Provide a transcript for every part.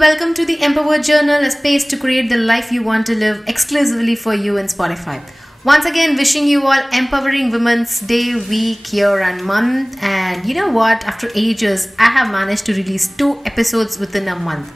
welcome to the Empower Journal, a space to create the life you want to live exclusively for you in Spotify. Once again, wishing you all empowering women's day, week, year, and month. And you know what? After ages, I have managed to release two episodes within a month.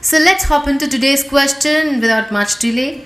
So let's hop into today's question without much delay.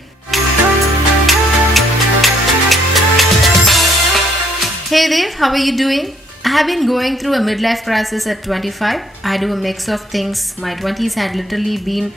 Hey Deva, how are you doing? I have been going through a midlife crisis at 25. I do a mix of things. My 20s had literally been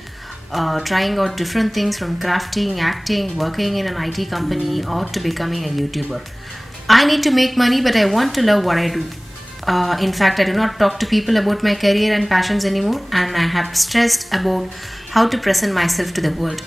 uh, trying out different things from crafting, acting, working in an IT company, or to becoming a YouTuber. I need to make money, but I want to love what I do. Uh, in fact, I do not talk to people about my career and passions anymore, and I have stressed about how to present myself to the world,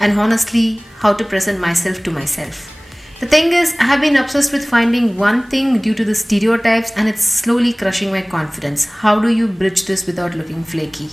and honestly, how to present myself to myself. The thing is, I have been obsessed with finding one thing due to the stereotypes and it's slowly crushing my confidence. How do you bridge this without looking flaky?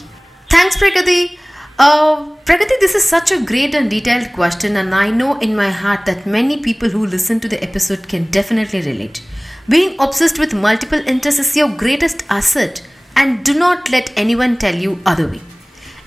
Thanks, Pragati. Uh, Pragati, this is such a great and detailed question, and I know in my heart that many people who listen to the episode can definitely relate. Being obsessed with multiple interests is your greatest asset, and do not let anyone tell you other way.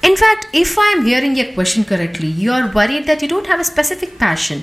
In fact, if I am hearing your question correctly, you are worried that you don't have a specific passion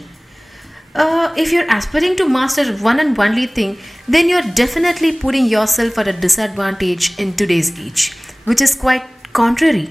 uh, if you're aspiring to master one and only thing, then you're definitely putting yourself at a disadvantage in today's age, which is quite contrary.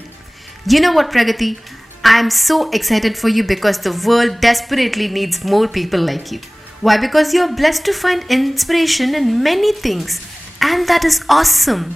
You know what, Pragati? I'm so excited for you because the world desperately needs more people like you. Why? Because you're blessed to find inspiration in many things, and that is awesome.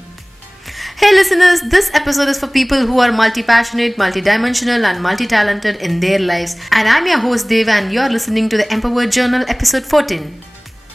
Hey listeners, this episode is for people who are multi passionate, multi dimensional, and multi talented in their lives. And I'm your host Deva, and you're listening to the Empower Journal episode 14.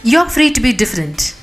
You're free to be different.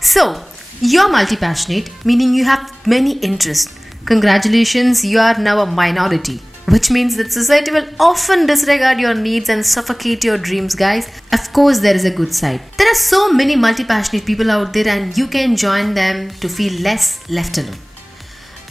So, you're multi passionate, meaning you have many interests. Congratulations, you are now a minority. Which means that society will often disregard your needs and suffocate your dreams, guys. Of course, there is a good side. There are so many multi passionate people out there, and you can join them to feel less left alone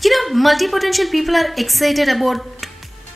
you know multi-potential people are excited about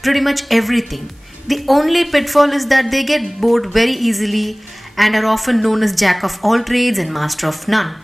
pretty much everything. The only pitfall is that they get bored very easily and are often known as jack of all trades and master of none.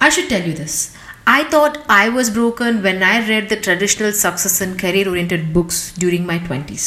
I should tell you this. I thought i was broken when i read the traditional success and career oriented books during my 20s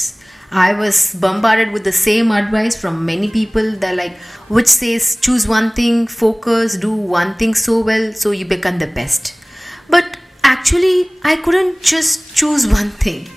I was bombarded with the same advice from many people. That like which says choose one thing, focus, do one thing so well so you become the best. But actually, I couldn't just choose one thing.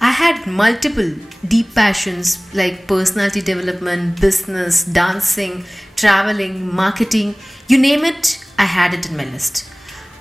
I had multiple deep passions like personality development, business, dancing, traveling, marketing you name it, I had it in my list.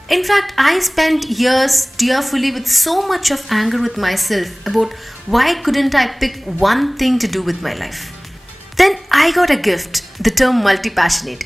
In fact, I spent years tearfully with so much of anger with myself about why couldn't I pick one thing to do with my life. Then I got a gift, the term multi passionate.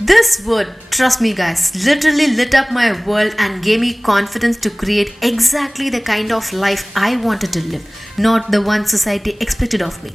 This word, trust me guys, literally lit up my world and gave me confidence to create exactly the kind of life I wanted to live, not the one society expected of me.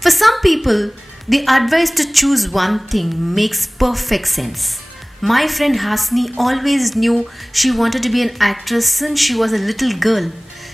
For some people, the advice to choose one thing makes perfect sense. My friend Hasni always knew she wanted to be an actress since she was a little girl.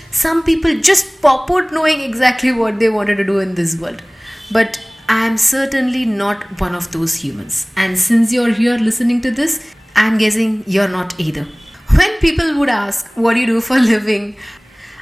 Some people just pop out knowing exactly what they wanted to do in this world. But I am certainly not one of those humans. And since you're here listening to this, I'm guessing you're not either. When people would ask, What do you do for a living?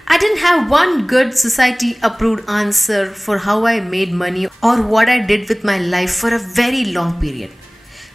I didn't have one good society approved answer for how I made money or what I did with my life for a very long period.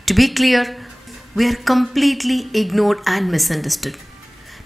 To be clear, we are completely ignored and misunderstood.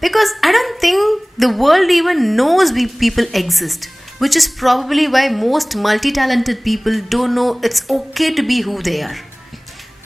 Because I don't think the world even knows we people exist which is probably why most multi talented people don't know it's okay to be who they are.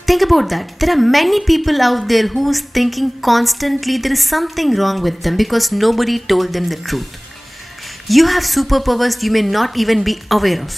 Think about that. There are many people out there who's thinking constantly there is something wrong with them because nobody told them the truth. You have superpowers you may not even be aware of.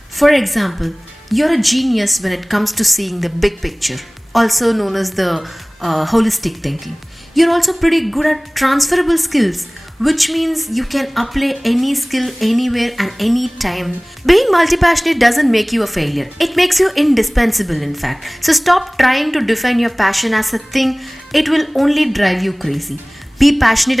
For example, you're a genius when it comes to seeing the big picture, also known as the uh, holistic thinking. You're also pretty good at transferable skills which means you can apply any skill anywhere and anytime. Being multi passionate doesn't make you a failure, it makes you indispensable, in fact. So stop trying to define your passion as a thing, it will only drive you crazy. Be passionate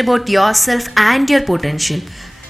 about yourself and your potential.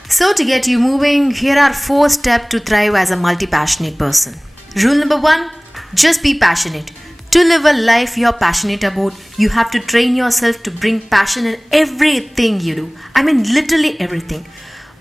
So, to get you moving, here are four steps to thrive as a multi passionate person. Rule number one just be passionate. To live a life you're passionate about, you have to train yourself to bring passion in everything you do. I mean, literally everything.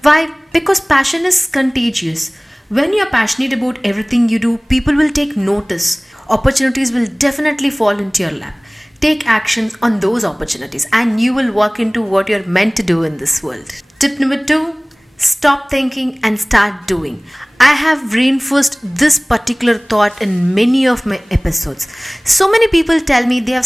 Why? Because passion is contagious. When you're passionate about everything you do, people will take notice. Opportunities will definitely fall into your lap. Take actions on those opportunities and you will walk into what you're meant to do in this world. Tip number two stop thinking and start doing. I have reinforced this particular thought in many of my episodes. So many people tell me they have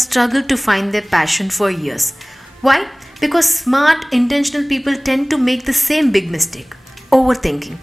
struggled to find their passion for years. Why? Because smart, intentional people tend to make the same big mistake overthinking.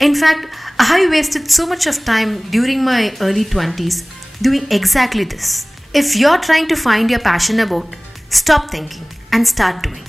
In fact, I wasted so much of time during my early 20s doing exactly this. If you're trying to find your passion about, stop thinking and start doing.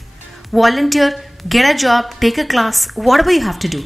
Volunteer, get a job, take a class, whatever you have to do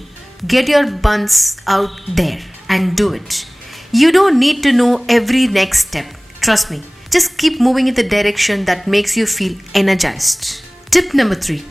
Get your buns out there and do it. You don't need to know every next step. Trust me. Just keep moving in the direction that makes you feel energized. Tip number three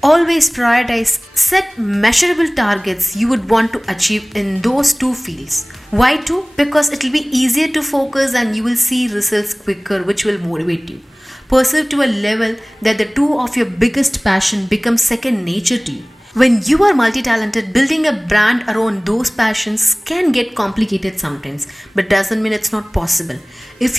always prioritize set measurable targets you would want to achieve in those two fields why two because it will be easier to focus and you will see results quicker which will motivate you pursue to a level that the two of your biggest passion become second nature to you when you are multi talented, building a brand around those passions can get complicated sometimes, but doesn't mean it's not possible. If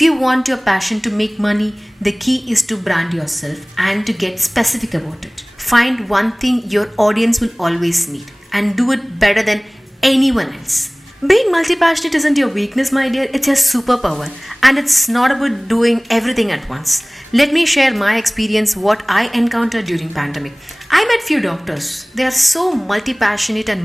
you want your passion to make money, the key is to brand yourself and to get specific about it. Find one thing your audience will always need and do it better than anyone else. Being multi passionate isn't your weakness, my dear, it's your superpower, and it's not about doing everything at once. Let me share my experience what I encountered during pandemic. I met few doctors. They are so multi-passionate and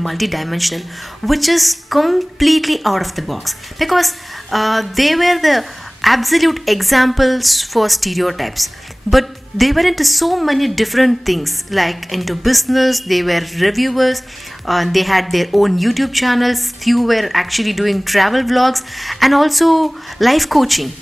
multi-dimensional, which is completely out of the box because uh, they were the absolute examples for stereotypes. But they were into so many different things, like into business. They were reviewers. Uh, they had their own YouTube channels. Few were actually doing travel vlogs and also life coaching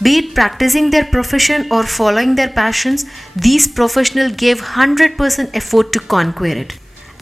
be it practicing their profession or following their passions, these professionals gave 100% effort to conquer it.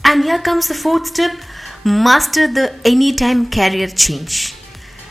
And here comes the fourth step master the anytime career change.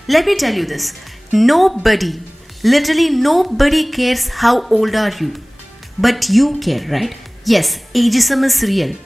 Let me tell you this nobody, literally nobody cares how old are you, but you care, right? Yes, ageism is real.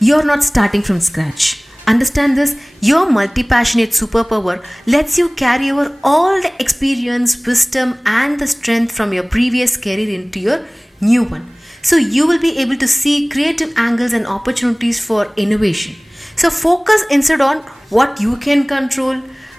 You're not starting from scratch. Understand this? Your multi passionate superpower lets you carry over all the experience, wisdom, and the strength from your previous career into your new one. So you will be able to see creative angles and opportunities for innovation. So focus instead on what you can control,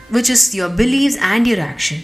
which is your beliefs and your action.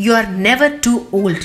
You are never too old,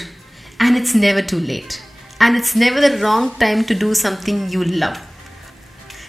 and it's never too late, and it's never the wrong time to do something you love.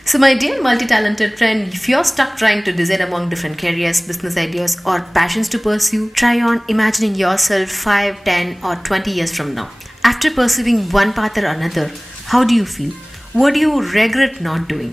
So, my dear multi talented friend, if you're stuck trying to decide among different careers, business ideas, or passions to pursue, try on imagining yourself 5, 10, or 20 years from now. After pursuing one path or another, how do you feel? What do you regret not doing?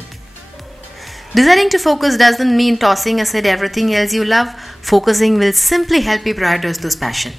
Deciding to focus doesn't mean tossing aside everything else you love. Focusing will simply help you prioritize those passions.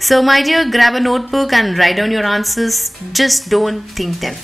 So, my dear, grab a notebook and write down your answers. Just don't think them.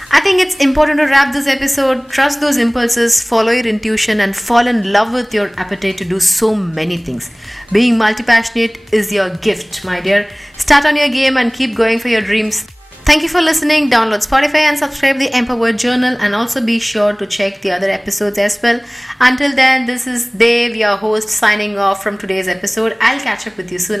I think it's important to wrap this episode. Trust those impulses, follow your intuition, and fall in love with your appetite to do so many things. Being multi passionate is your gift, my dear. Start on your game and keep going for your dreams. Thank you for listening. Download Spotify and subscribe the Empower Journal, and also be sure to check the other episodes as well. Until then, this is Deva, your host, signing off from today's episode. I'll catch up with you soon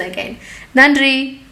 again. Nandri.